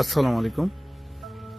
আসসালামু আলাইকুম।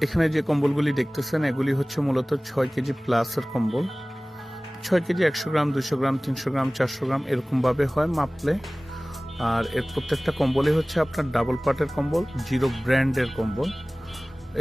এখানে যে কম্বলগুলি দেখতেছেন, এগুলি হচ্ছে মূলত ছয় কেজি প্লাসের কম্বল। ছয় কেজি একশো গ্রাম দুশো গ্রাম, তিনশো গ্রাম, চারশো গ্রাম এরকমভাবে হয় মাপলে। আর এর প্রত্যেকটা কম্বলই হচ্ছে আপনার ডাবল পার্টের কম্বল জিরো ব্র্যান্ডের কম্বল।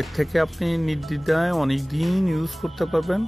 এর থেকে আপনি নির্দ্বিধায় অনেক দিন ইউজ করতে পারবেন।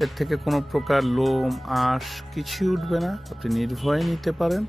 এর থেকে কোনো প্রকার লোম, আঁশ কিছুই উঠবে না। আপনি নির্ভয়ে নিতে পারেন।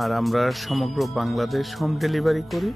আর আমরা সমগ্র বাংলাদেশ হোম ডেলিভারি করি।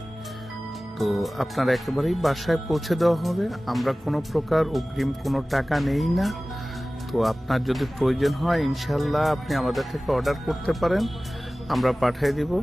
তো আপনার একেবারেই বাসায় পৌঁছে দেওয়া হবে। আমরা কোনো প্রকার অগ্রিম কোনো টাকা নেই না। তো আপনার যদি প্রয়োজন হয় ইনশাল্লাহ আপনি আমাদের থেকে অর্ডার করতে পারেন। আমরা পাঠিয়ে দিব।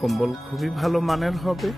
কম্বল খুবই ভালো মানের হবে।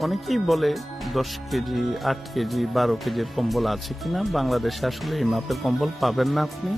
অনেকেই বলে দশ কেজি, আট কেজি, বারো কেজির কম্বল আছে কিনা? বাংলাদেশে আসলে এই মাপের কম্বল পাবেন না আপনি।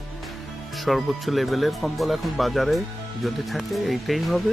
সর্বোচ্চ লেভেলের কম্বল এখন বাজারে যদি থাকে, এইটাই হবে।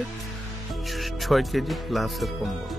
ছয় কেজি প্লাসের কম্বল।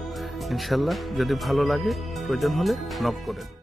ইনশাল্লাহ যদি ভালো লাগে প্রয়োজন হলে নক করেন